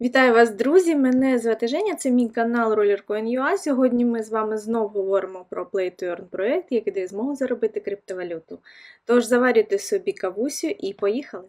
Вітаю вас, друзі! Мене звати Женя, це мій канал RollerCoin.ua. Сьогодні ми з вами знову говоримо про Play to Earn проєкт, який дає змогу заробити криптовалюту. Тож заварюйте собі кавусю і поїхали!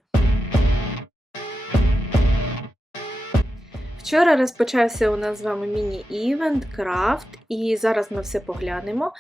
Вчора розпочався у нас з вами міні-івент, крафт, і зараз ми все поглянемо.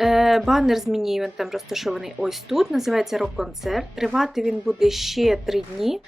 Е, Банер з міні-івентом розташований ось тут, називається рок-концерт. Тривати він буде ще 3 дні.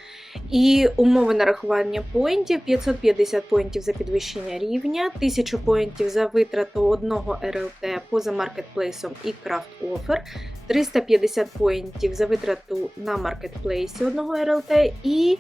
І умови нарахування поінтів: 550 поінтів за підвищення рівня, 1000 поінтів за витрату одного РЛТ поза маркетплейсом і крафт офер, 350 поінтів за витрату на маркетплейсі одного РЛТ і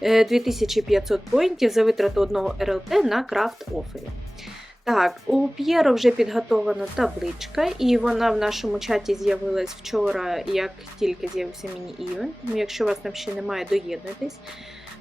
е, 2500 поінтів за витрату одного РЛТ на крафт офері. Так, у П'єро вже підготовлена табличка, і вона в нашому чаті з'явилась вчора, як тільки з'явився міні-івент. Тому якщо вас там ще немає, доєднуйтесь.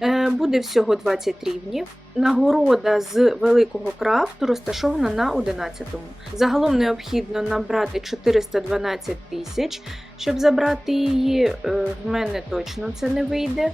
Е, Буде всього 20 рівнів. Нагорода з великого крафту розташована на 11-му. Загалом необхідно набрати 412 тисяч, щоб забрати її. Е, В мене точно це не вийде.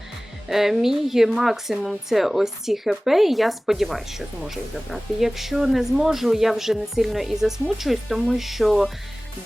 Е, Мій максимум це ось ці ХП, і я сподіваюся, що зможу їх забрати. Якщо не зможу, я вже не сильно і засмучуюсь, тому що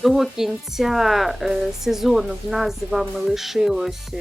до кінця сезону в нас з вами лишилось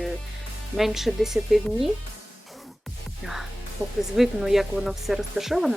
менше 10 днів. Поки звикну, як воно все розташовано.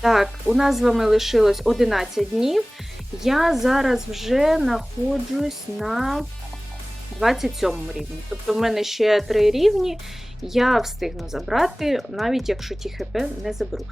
Так, у нас з вами лишилось 11 днів. Я зараз вже знаходжусь на 27 рівні. Тобто в мене ще 3 рівні. Я встигну забрати, навіть якщо ті ХП не заберу.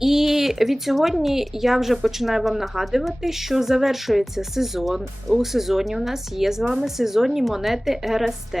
І від сьогодні я вже починаю вам нагадувати, що завершується сезон. У сезоні у нас є з вами сезонні монети РСТ.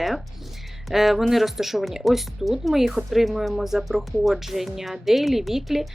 Е, Вони розташовані ось тут. Ми їх отримуємо за проходження Daily, Weekly.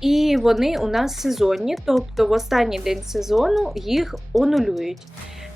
І вони у нас сезонні, тобто в останній день сезону їх онулюють.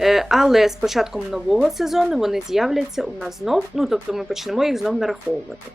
Е, Але з початком нового сезону вони з'являться у нас знов, ну тобто ми почнемо їх знов нараховувати.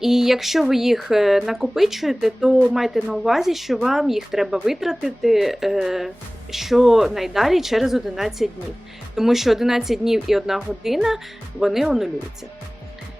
І якщо ви їх е, накопичуєте, то майте на увазі, що вам їх треба витратити е, щонайдалі через 11 днів. Тому що 11 днів і 1 година вони онулюються.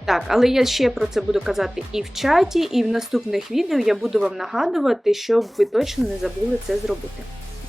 Так, але я ще про це буду казати і в чаті, і в наступних відео я буду вам нагадувати, щоб ви точно не забули це зробити.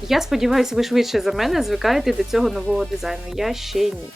Я сподіваюся, ви швидше за мене звикаєте до цього нового дизайну. Я ще ні.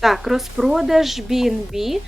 Так, розпродаж BNB.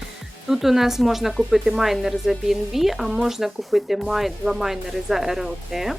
Тут у нас можна купити майнер за BNB, а можна купити май... два майнери за RLT.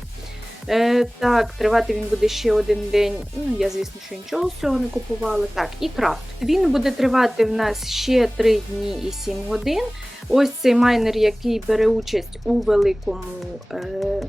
Е, так, тривати він буде ще один день. Ну, я, звісно, що нічого з цього не купувала. Так, і крафт. Він буде тривати в нас ще 3 дні і 7 годин. Ось цей майнер, який бере участь у великому, е,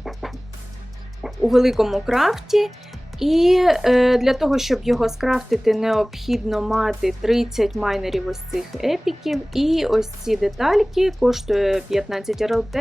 у великому крафті. І е, для того, щоб його скрафтити, необхідно мати 30 майнерів ось цих епіків. І ось ці детальки коштує 15 РЛТ.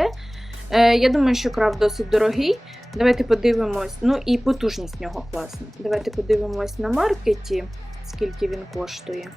Е, я думаю, що крафт досить дорогий. Давайте подивимось. Ну і потужність нього класна. Давайте подивимось на маркеті, скільки він коштує.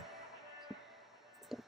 Так.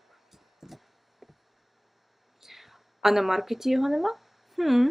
А на маркеті його нема? Хм.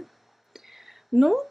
Ну,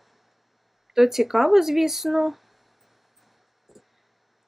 то цікаво, звісно.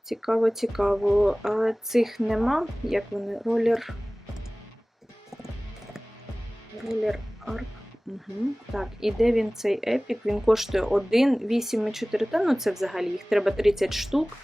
Цікаво, цікаво. А цих нема. Як вони? Ролер. Ролер арк. Так, і де він цей епік? Він коштує 1, 8 і 4 та ну це взагалі їх треба 30 штук.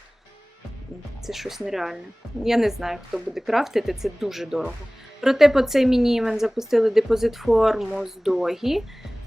Це щось нереальне. Я не знаю, хто буде крафтити, це дуже дорого. Проте по цей міні-івент запустили депозит форму з догі.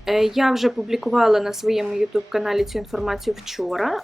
Е, Я вже публікувала на своєму YouTube каналі цю інформацію вчора.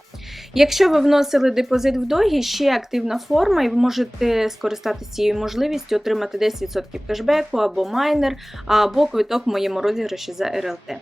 Якщо ви вносили депозит в догі, ще активна форма, і ви можете скористатися цією можливістю отримати 10% кешбеку або майнер, або квиток в моєму розіграші за РЛТ.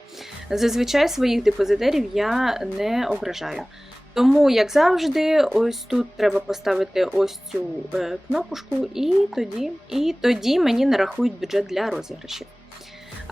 Зазвичай своїх депозитерів я не ображаю. Тому, як завжди, ось тут треба поставити ось цю е, кнопочку, і тоді, і тоді мені нарахують бюджет для розіграшів.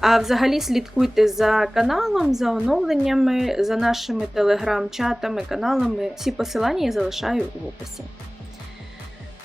А взагалі слідкуйте за каналом, за оновленнями, за нашими телеграм-чатами, каналами. Всі посилання я залишаю в описі.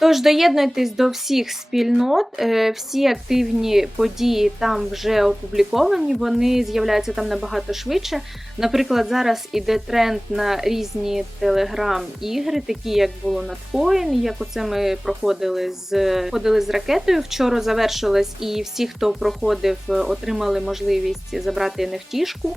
Тож доєднуйтесь до всіх спільнот, е, всі активні події там вже опубліковані, вони з'являються там набагато швидше. Наприклад, зараз іде тренд на різні телеграм-ігри, такі як було Надкоін, як оце ми проходили з ходили з ракетою. Вчора завершилось, і всі, хто проходив, отримали можливість забрати NFT-шку.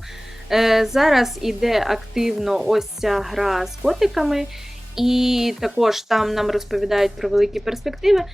Е, Зараз іде активно ось ця гра з котиками, і також там нам розповідають про великі перспективи.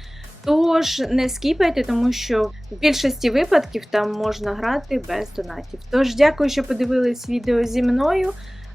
Тож не скіпайте, тому що в більшості випадків там можна грати без донатів. Тож дякую, що подивились відео зі мною.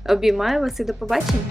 Обіймаю вас і до побачення!